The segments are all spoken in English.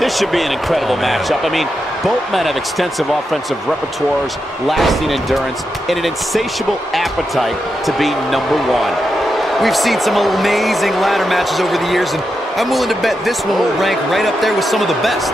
This should be an incredible matchup. I mean, both men have extensive offensive repertoires, lasting endurance, and an insatiable appetite to be number one. We've seen some amazing ladder matches over the years, and I'm willing to bet this one will rank right up there with some of the best.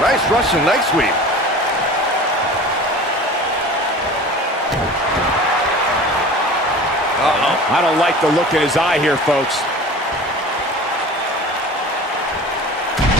Nice Russian leg sweep. Uh-oh. I don't like the look in his eye here, folks.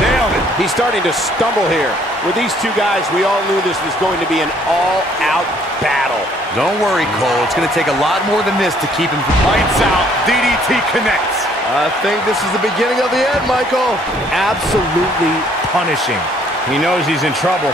Nailed it. He's starting to stumble here. With these two guys, we all knew this was going to be an all-out battle. Don't worry, Cole. It's going to take a lot more than this to keep him... from... Lights out. DDT connects. I think this is the beginning of the end, Michael. Absolutely punishing. He knows he's in trouble.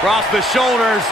Cross the shoulders.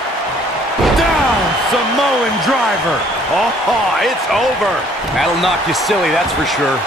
Down, Samoan driver. Oh, it's over. That'll knock you silly, that's for sure.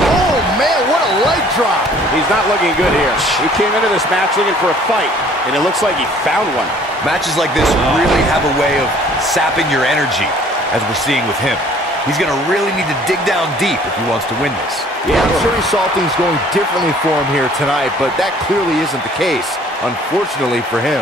Oh, man, what a leg drop. He's not looking good here. He came into this match looking for a fight, and it looks like he found one. Matches like this oh. really have a way of sapping your energy, as we're seeing with him. He's going to really need to dig down deep if he wants to win this. Yeah, I'm sure he saw things going differently for him here tonight, but that clearly isn't the case, unfortunately for him.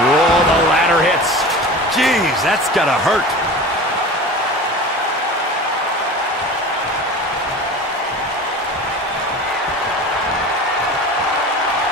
Whoa, the ladder hits. Jeez, that's got to hurt.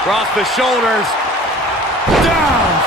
Cross the shoulders.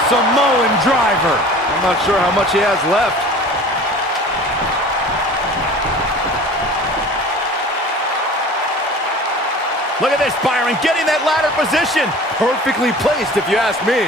Samoan driver. I'm not sure how much he has left. Look at this, Byron, getting that ladder position. Perfectly placed, if you ask me.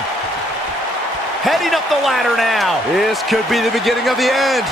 Heading up the ladder now. This could be the beginning of the end.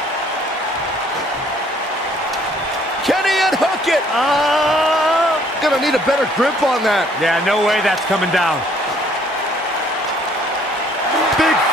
Can he unhook it? Uh... Gonna need a better grip on that. Yeah, no way that's coming down.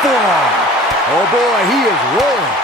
Forearm. Oh, boy, he is rolling.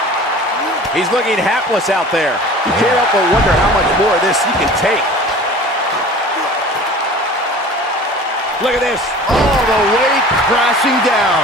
He's looking hapless out there. You can't help but wonder how much more of this he can take. Look at this. All the way crashing down.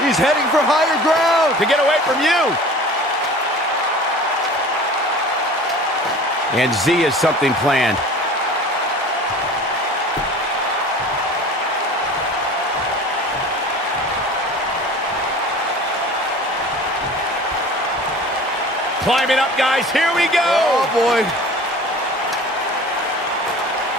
He's heading for higher ground. To get away from you. And Z has something planned. Climbing up, guys. Here we go. Oh, boy.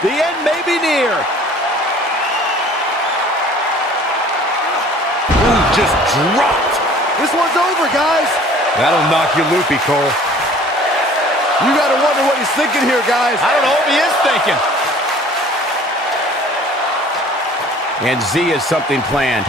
The end may be near. Ooh, just dropped. This one's over, guys. That'll knock you loopy, Cole. You gotta wonder what he's thinking here, guys. I don't know what he is thinking. And Z has something planned.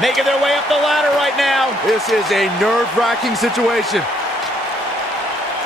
Making their way up the ladder right now. This is a nerve-wracking situation.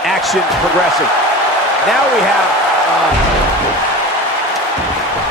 Action progressing. Now we have... Uh...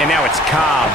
And now it's Cobb.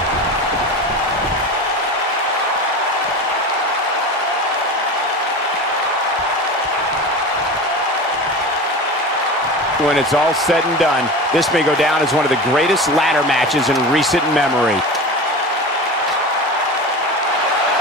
When it's all said and done, this may go down as one of the greatest ladder matches in recent memory.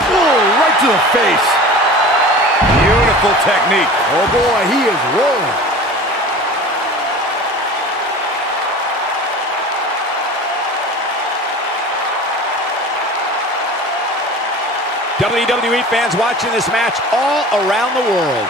Oh, right to the face. Beautiful technique. Oh, boy, he is rolling. WWE fans watching this match all around the world.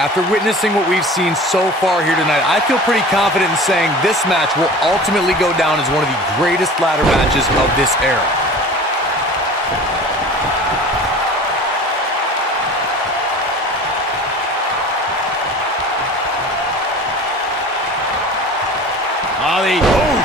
After witnessing what we've seen so far here tonight, I feel pretty confident in saying this match will ultimately go down as one of the greatest ladder matches of this era. Ali. Oh.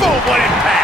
Boom, what impact!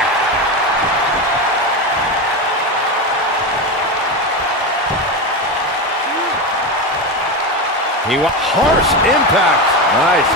He harsh impact. Nice.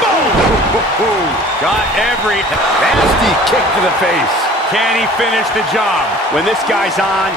Boom. Got every Nasty kick to the face. Can he finish the job? When this guy's on,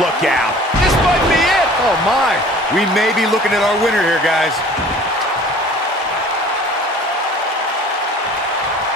look out. This might be it. Oh, my. We may be looking at our winner here, guys.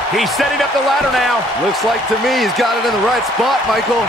He's setting up the ladder now. Looks like to me he's got it in the right spot, Michael.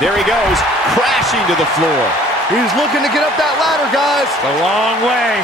There he goes, crashing to the floor. He's looking to get up that ladder, guys. A long way.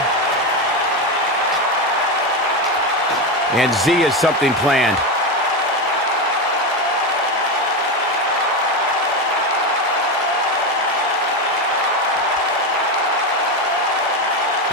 And Z has something planned.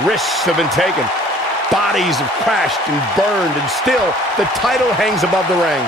Risks have been taken. Bodies have crashed and burned, and still the title hangs above the ring.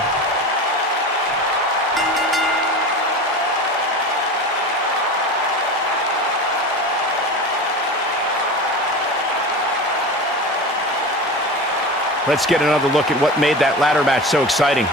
Let's get another look at what made that ladder match so exciting.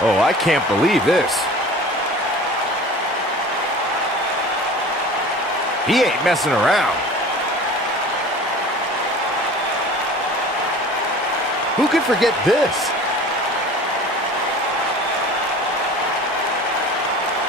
Oh, I can't believe this. He ain't messing around. Who could forget this?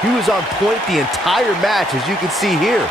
He was on point the entire match, as you can see here.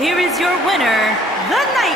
Here is your winner, the Giant.